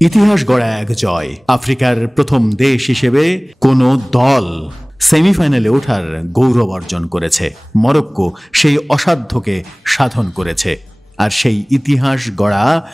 ইতিহাস গড়া এক জয়। আফ্রিকার প্রথম দেশ হিসেবে কোনো দল সেমিফাইনালে ওঠার গৌরব অর্জন করেছে। মরক্কো সেই অসাধ্যকে সাধন করেছে। আর সেই ইতিহাস গড়া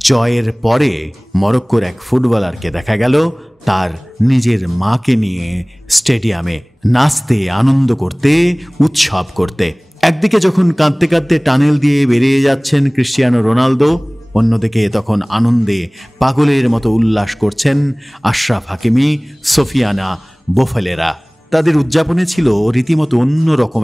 জয়ের পরে মরক্কোর এক ফুটবলারকে দেখা গেল, তার নিজের মাকে নিয়ে স্টেডিয়ামে নাচতে, আনন্দ করতে, উৎসব করতে। একদিকে যখন কাঁদতে কাঁদতে টানেল দিয়ে বেরিয়ে যাচ্ছেন ক্রিশ্চিয়ানো রোনালদো অন্যদিকে তখন আনন্দে পাগলের মতো উল্লাস করছেন আশরাফ হাকিমি, সোফিয়ানা, বোফেলেরা। তাদের উদযাপনে ছিল রীতিমতো অন্যরকম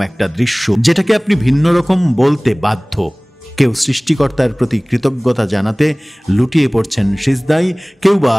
একটা দৃশ্য, যেটাকে আপনি ভিন্ন রকম বলতে বাধ্য। কেউ সৃষ্টিকর্তার প্রতি কৃতজ্ঞতা জানাতে লুটিয়ে পড়ছেন সিজদাই কেউ বা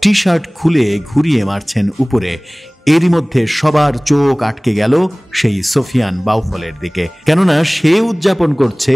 টি শার্ট খুলে ঘুরিয়ে মারছেন উপরে। এরই মধ্যে সবার চোখ আটকে গেল সেই সোফিয়ান বাউফলের দিকে। কেননা সে উদযাপন করছে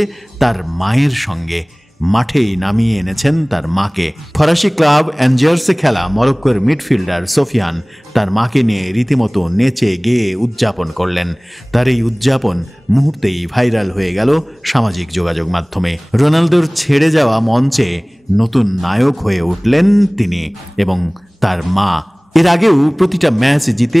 তার মায়ের সঙ্গে। মাঠেই নামিয়ে এনেছেন তার মাকে। ফরাসি ক্লাব অ্যাঞ্জার্সে খেলা মরক্কোর মিডফিল্ডার সোফিয়ান তার মাকে নিয়ে রীতিমতো নেচে গেয়ে উদযাপন করলেন। তার এই উদযাপন মুহূর্তেই ভাইরাল হয়ে গেল সামাজিক যোগাযোগ মাধ্যমে। রোনালদোর ছেড়ে যাওয়া মঞ্চে নতুন নায়ক হয়ে উঠলেন তিনি এবং তার মা এর আগেও প্রতিটা ম্যাচ জিতে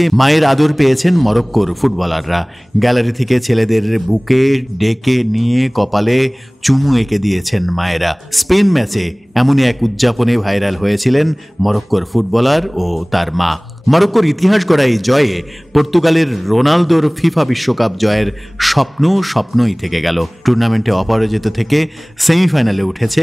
মায়ের আদর পেয়েছেন মরক্কোর ফুটবলাররা। গ্যালারি থেকে ছেলেদের বুকে ডেকে নিয়ে কপালে চুমু এঁকে দিয়েছেন মায়েরা। স্পেন ম্যাচে এমনই এক উদযাপনে ভাইরাল হয়েছিলেন মরক্কোর ফুটবলার ও তার মা। মরক্কোর ইতিহাস গড়া এই জয়ে পর্তুগালের রোনালদোর ফিফা বিশ্বকাপ জয়ের স্বপ্ন স্বপ্নই থেকে গেল। টুর্নামেন্টে অপরাজিত থেকে সেমিফাইনালে উঠেছে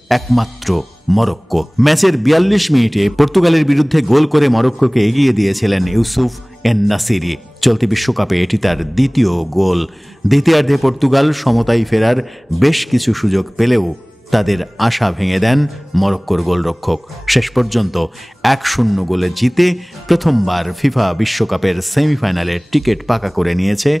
একমাত্র মরক্কো। ম্যাচের বিয়াল্লিশ মিনিটে পর্তুগালের বিরুদ্ধে গোল করে মরক্কোকে এগিয়ে দিয়েছিলেন ইউসুফ এন নাসিরি চলতি বিশ্বকাপে এটি তার দ্বিতীয় গোল। দ্বিতীয়ার্ধে পর্তুগাল সমতায় ফেরার বেশ কিছু সুযোগ পেলেও তাদের আশা ভেঙে দেন মরক্কোর গোলরক্ষক। শেষ পর্যন্ত এক শূন্য গোলে জিতে প্রথমবার ফিফা বিশ্বকাপের সেমিফাইনালের টিকিট পাকা করে নিয়েছে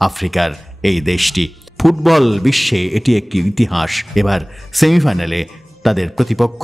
আফ্রিকার এই দেশটি। ফুটবল বিশ্বে এটি একটি ইতিহাস। এবার সেমিফাইনালে তাদের প্রতিপক্ষ,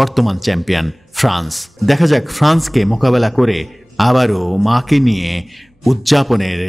বর্তমান চ্যাম্পিয়ন ফ্রান্স। দেখা যাক ফ্রান্সকে মোকাবেলা করে আবারও মাকে নিয়ে উদযাপনের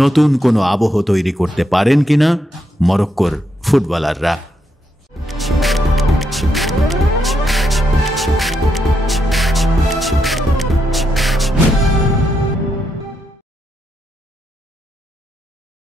নতুন কোনো আবহ তৈরি করতে পারেন কিনা মরক্কোর ফুটবলাররা।